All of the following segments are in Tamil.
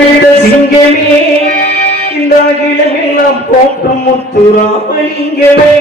கெட்ட சிங்கமே இந்த அகிலமெல்லாம் போற்றும் முத்துராமலிங்கமே.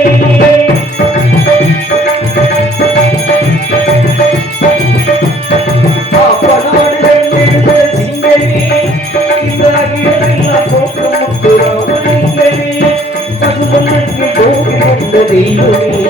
தெய்வமே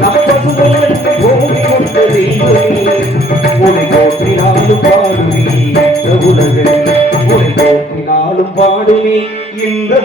நம்ம சுகங்களுக்கு கோவில் கொண்ட தெய்வமே. உன்னை போற்றினாலும் பாடுவே உலகமே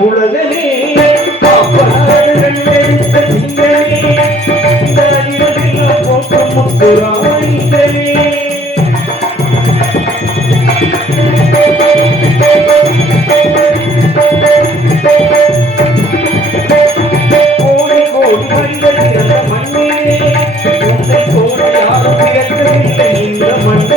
உள்ளது நீ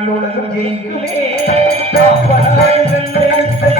நாள் உலகம் ஜெயிக்குமே அப்ப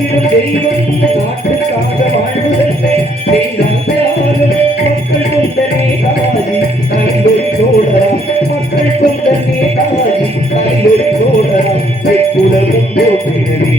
தெய்வம் நாட்டுக்காக வாழ்வதற்கு தெய்வம் மக்கள் கொண்டனே தாஜி தலைவரி தோழரா மக்கள் கொண்டனே தாஜி தலைவரி தோழரா கைக்குலகம் போகிறது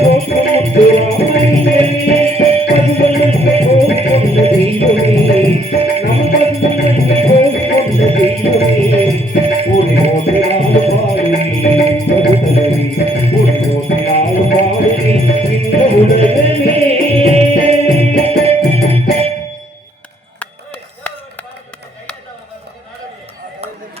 Thank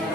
you.